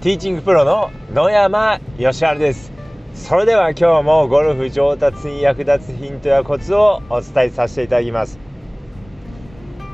ティーチングプロの野山義晴です。それでは今日もゴルフ上達に役立つヒントやコツをお伝えさせていただきます。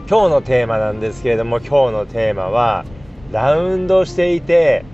今日のテーマなんですけれども今日のテーマはラウンドしていて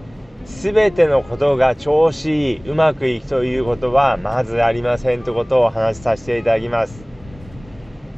全てのことが調子いいうまくいくということはまずありませんということをお話しさせていただきます。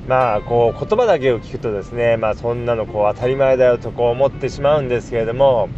まあこう言葉だけを聞くとですねまあそんなのこう当たり前だよとこう思ってしまうんですけれども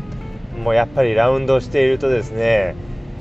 もうやっぱりラウンドしているとですね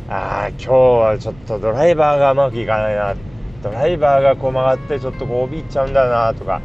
ああ今日はちょっとドライバーがうまくいかないなドライバーがこう曲がってちょっとこう帯いっちゃうんだなとか、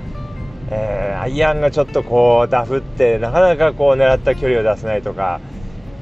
えー、アイアンがちょっとこうダフってなかなかこう狙った距離を出せないとか、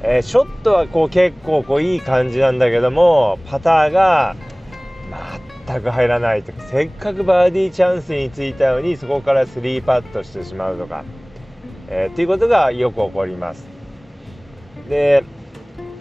えー、ショットはこう結構こういい感じなんだけどもパターが全く入らないとかせっかくバーディーチャンスについたのにそこから3パットしてしまうとか、えー、っていうことがよく起こります。で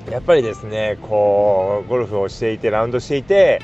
やっぱりですねこうゴルフをしていてラウンドしていて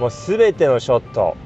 もう全てのショット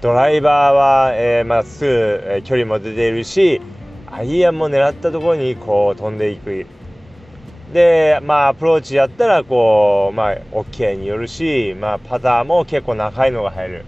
ドライバーは、えー、まっすぐ、え距離も出ているしアイアンも狙ったところにこう飛んでいく。でまあアプローチやったらこうまあ OK によるし、まあ、パターも結構長いのが入る。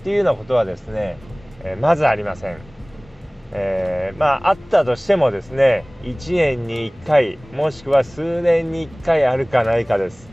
っていうようなことはですね、えー、まずありません、えー、まああったとしてもですね1年に1回もしくは数年に1回あるかないかです。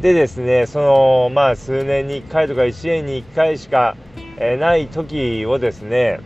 でですねそのまあ数年に1回とか1年に1回しか、えー、ない時をですね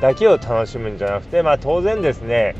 だけを楽しむんじゃなくてまあ当然ですね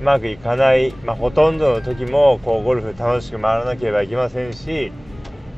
うまくいかない、まあ、ほとんどの時もこうゴルフ楽しく回らなければいけませんし、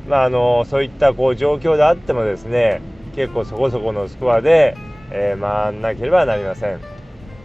まあ、あのそういったこう状況であってもですね結構そこそこのスコアで、えー、回らなければなりません。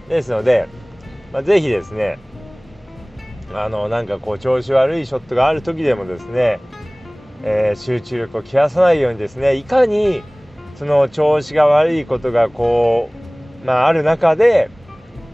ですので、まあ、ぜひですねあのなんかこう調子悪いショットがある時でもですね、えー、集中力を切らさないようにですねいかにその調子が悪いことがこう、まあ、ある中で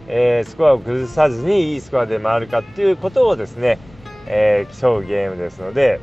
えー、スコアを崩さずにいいスコアで回るかっていうことをですね、えー、競うゲームですので、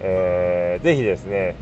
えー、ぜひですね、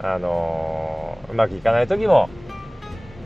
あの、うまくいかない時も、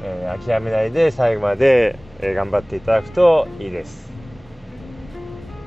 え、諦めないで最後まで、え、頑張っていただくといいです。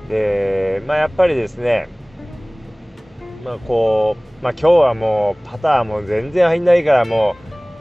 で、まあ、やっぱりですね、まあこうまあ、今日はもうパターも全然入んないからも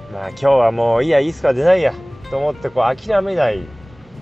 う、まあ、今日はもういいやいいスコア出ないやと思ってこう諦めない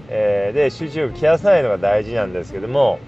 えー、で集中力切らさないのが大事なんですけども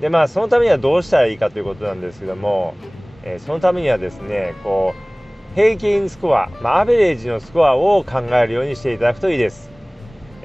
でまあそのためにはどうしたらいいかということなんですけども、えー、そのためにはですねこう平均スコア、まあ、アベレージのスコアを考えるようにしていただくといいです、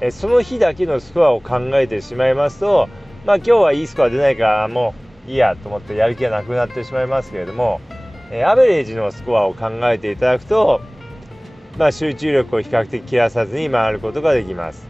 え、その日だけのスコアを考えてしまいますとまあ今日はいいスコア出ないからもういいやと思ってやる気がなくなってしまいますけれども、えアベレージのスコアを考えていただくとまあ、集中力を比較的切らさずに回ることができます。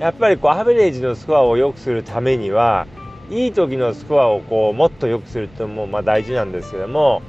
やっぱりこうアベレージのスコアを良くするためにはいい時のスコアをこうもっと良くするってのもまあ大事なんですけども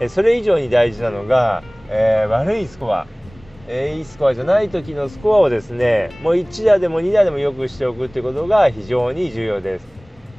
えそれ以上に大事なのが、えー、悪いスコア、えー、いいスコアじゃない時のスコアをですねもう1打でも2打でも良くしておくってことが非常に重要です。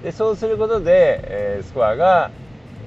でそうすることで、えー、スコアが、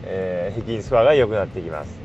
え平均スコアが良くなってきます。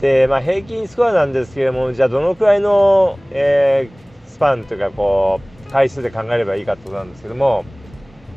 で、まあ、平均スコアなんですけれどもじゃあどのくらいの、えスパンというかこう回数で考えればいいかってことなんですけども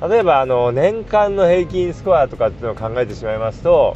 例えばあの年間の平均スコアとかっていうのを考えてしまいますと、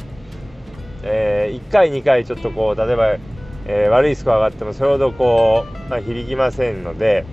えー、1回2回ちょっとこう例えば、えー、悪いスコアがあってもそれほどこう、まあ、響きませんので、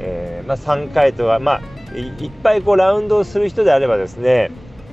えー、まあ、3回とかまあいっぱいこうラウンドをする人であればですね、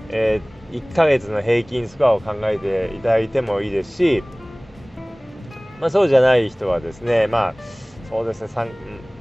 え1ヶ月の平均スコアを考えていただいてもいいですし、まあ、そうじゃない人はですねまあそうですね3、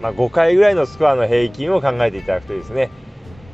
ま、5回ぐらいのスコアの平均を考えていただくといいですね、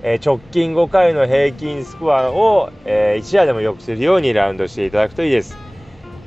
え、直近5回の平均スコアを、え、1夜でも良くするようにラウンドしていただくといいです。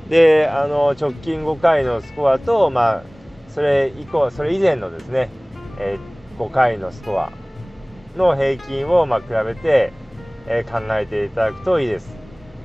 で、あの直近5回のスコアと、まあ、それ以降、それ以前のですね、え、5回のスコアの平均を、ま、比べて、え、考えていただくといいです。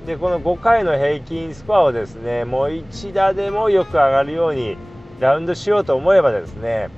で、この5回の平均スコアをですね、もう1打でもよく上がるように、ラウンドしようと思えばですね、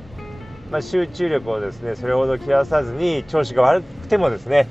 まあ、集中力をですねそれほど切らさずに調子が悪くてもですね、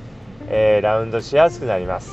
えー、ラウンドしやすくなります。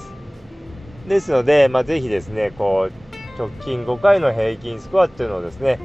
ですので、まあ、ぜひですねこう直近5回の平均スコアっていうのをですね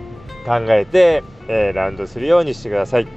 考えて、えー、ラウンドするようにしてください。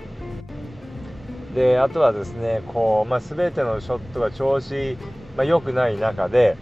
であとはですねこう、まあ、全てのショットが調子、まあ、良くない中で、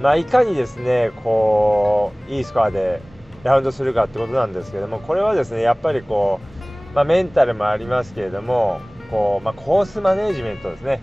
まあ、いかにですねこういいスコアでラウンドするかってことなんですけどもこれはですねやっぱりこう、まあ、メンタルもありますけれどもこう、まあ、コースマネジメントですね、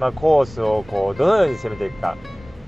まあ、コースをこうどのように攻めていくか、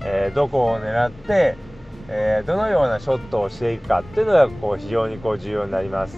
えー、どこを狙って、えー、どのようなショットをしていくかっていうのがこう非常にこう重要になります。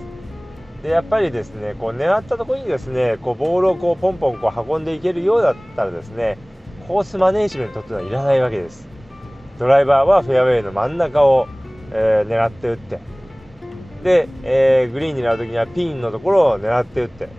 でやっぱりですねこう狙ったところにですねこうボールをこうポンポンこう運んでいけるようだったらですねコースマネジメントっていうのはいらないわけです。ドライバーはフェアウェイの真ん中を、えー、狙って打ってで、えー、グリーンになる時にはピンのところを狙って打って。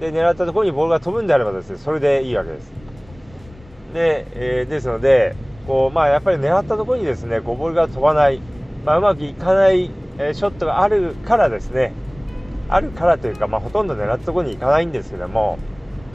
で狙ったところにボールが飛ぶんであればですねそれでいいわけです。で、えー、ですのでこうまあやっぱり狙ったところにですねこうボールが飛ばない、まあ、うまくいかない、えー、ショットがあるからですねあるからというか、まあ、ほとんど狙ったところに行かないんですけども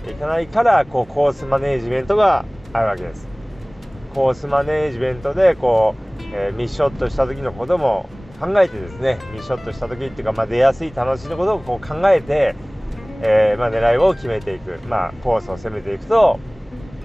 行かないからこうコースマネージメントがあるわけです。コースマネージメントでこう、えー、ミッショットした時のことも考えてですねミッショットした時っていうか、まあ、出やすい楽しいのことをこう考えて、えー、まあ、狙いを決めていく、まあ、コースを攻めていくと、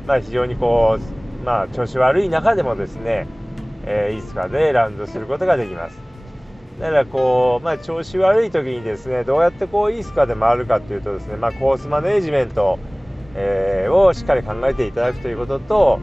まあ、非常にこう、まあ、調子悪い中でもですね、えー、いつかでラウンドすることができます。だからこう、まあ、調子悪い時にですねどうやってこういいスコアで回るかっていうとですね、まあ、コースマネージメント、えー、をしっかり考えていただくということと、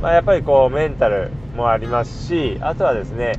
まあ、やっぱりこうメンタルもありますしあとはですね、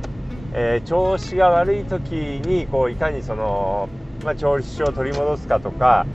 えー、調子が悪い時にこういかにその、まあ、調子を取り戻すかとか、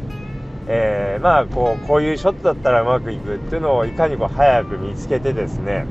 えー、まあこうこういうショットだったらうまくいくっていうのをいかにこう早く見つけてですね、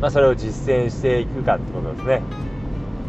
まあ、それを実践していくかってことですね。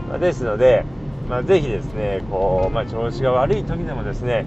まあ、ですので、まあ、ぜひですねこう、まあ、調子が悪い時でもですね、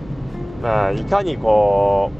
まあ、いかにこ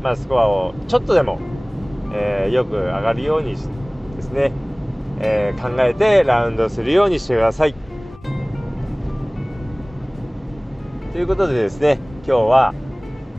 う、まあ、スコアをちょっとでもえー、よく上がるようにですね、えー、考えてラウンドするようにしてください。ということでですね今日は、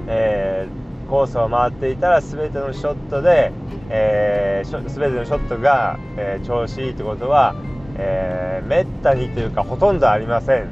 えー、コースを回っていたら全てのショットで、えー、全てのショットが、えー、調子いいということは、えー、めったにというかほとんどありません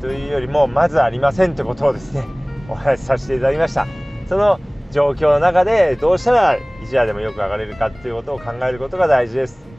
というよりもまずありませんということをですね お話しさせていただきました。その状況の中でどうしたら1打でもよく上がれるかっていうことを考えることが大事です。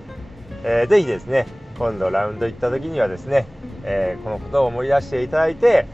えー、ぜひですね今度ラウンド行った時にはですね、えー、このことを思い出していただいて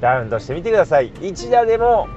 ラウンドしてみてください。1打でも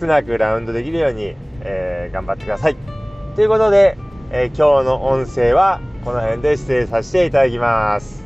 少なくラウンドできるように、えー、頑張ってください。ということで、え今日の音声はこの辺で失礼させていただきます。